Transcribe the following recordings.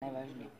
najvažnije?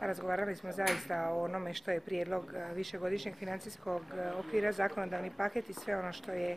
Pa razgovarali smo zaista o onome što je prijedlog e, višegodišnjeg financijskog e, okvira, zakonodavni paket i sve ono što je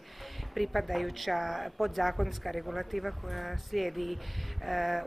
pripadajuća podzakonska regulativa koja slijedi e,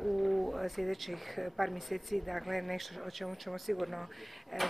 u sljedećih par mjeseci, dakle nešto o čemu ćemo sigurno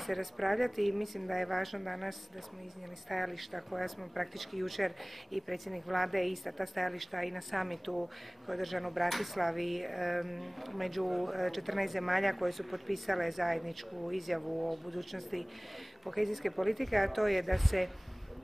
se raspravljati i mislim da je važno danas da smo iznijeli stajališta koja smo praktički jučer i predsjednik vlade ista ta stajališta i na samitu koji je održan u Bratislavi među 14 zemalja koje su potpisale zajedničku izjavu o budućnosti kohezijske politike, a to je da se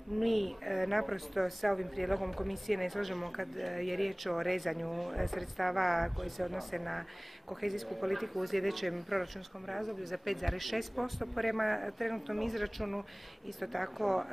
mi e, naprosto sa ovim prijedlogom komisije ne slažemo kad e, je riječ o rezanju e, sredstava koji se odnose na kohezijsku politiku u sljedećem proračunskom razdoblju za 5,6% prema trenutnom izračunu. Isto tako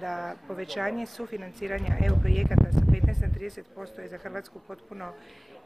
da povećanje sufinanciranja EU projekata sa 15 na 30% je za Hrvatsku potpuno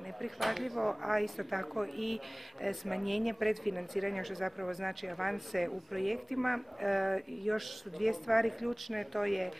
neprihvatljivo, a isto tako i smanjenje predfinanciranja što zapravo znači avanse u projektima. Još su dvije stvari ključne, to je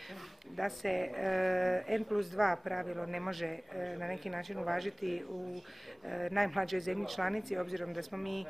da se eh, N plus 2 pravilo ne može eh, na neki način uvažiti u eh, najmlađoj zemlji članici, obzirom da smo mi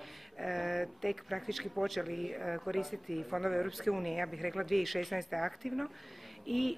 tek praktički počeli koristiti fondove Europske unije, ja bih rekla 2016. aktivno i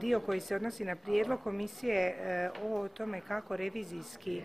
dio koji se odnosi na prijedlog komisije o tome kako revizijski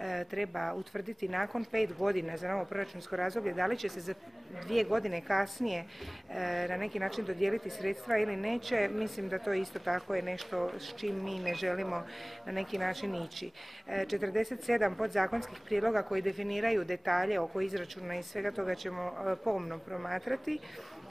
E, treba utvrditi nakon pet godina za novo proračunsko razdoblje, da li će se za dvije godine kasnije e, na neki način dodijeliti sredstva ili neće, mislim da to isto tako je nešto s čim mi ne želimo na neki način ići. 47 e, podzakonskih prijedloga koji definiraju detalje oko izračuna i svega toga ćemo pomno promatrati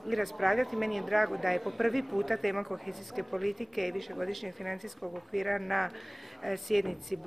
i raspravljati. Meni je drago da je po prvi puta tema kohezijske politike i višegodišnjeg financijskog okvira na e, sjednici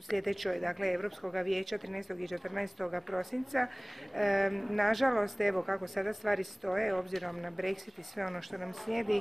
sljedećoj, dakle, Europskog vijeća 13. i 14. prosinca. E, nažalost, evo kako sada stvari stoje, obzirom na Brexit i sve ono što nam slijedi,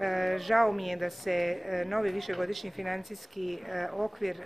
e, žao mi je da se novi višegodišnji financijski okvir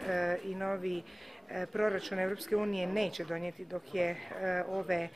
i novi proračun Europske unije neće donijeti dok je ove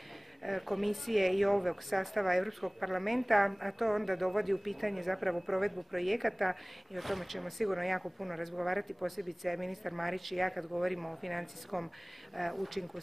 komisije i ovog sastava Europskog parlamenta, a to onda dovodi u pitanje zapravo provedbu projekata i o tome ćemo sigurno jako puno razgovarati, posebice ministar Marić i ja kad govorimo o financijskom e, učinku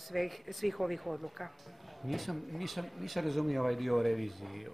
svih ovih odluka. Nisam, nisam razumio ovaj dio o reviziji.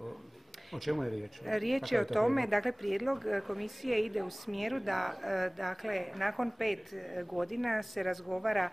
O čemu je riječ? Riječ je o tome, dakle prijedlog e, komisije ide u smjeru da e, dakle nakon pet e, godina se razgovara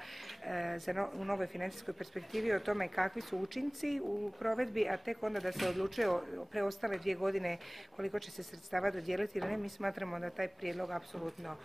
za u novoj financijskoj perspektivi o tome kakvi su učinci u provedbi, a tek onda da se odlučuje o preostale dvije godine koliko će se sredstava dodijeliti ili ne. Mi smatramo da taj prijedlog apsolutno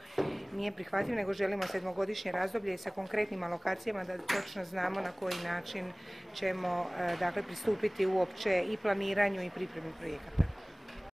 nije prihvatljiv, nego želimo sedmogodišnje razdoblje sa konkretnim alokacijama da točno znamo na koji način ćemo dakle pristupiti uopće i planiranju i pripremi projekta. Thank you.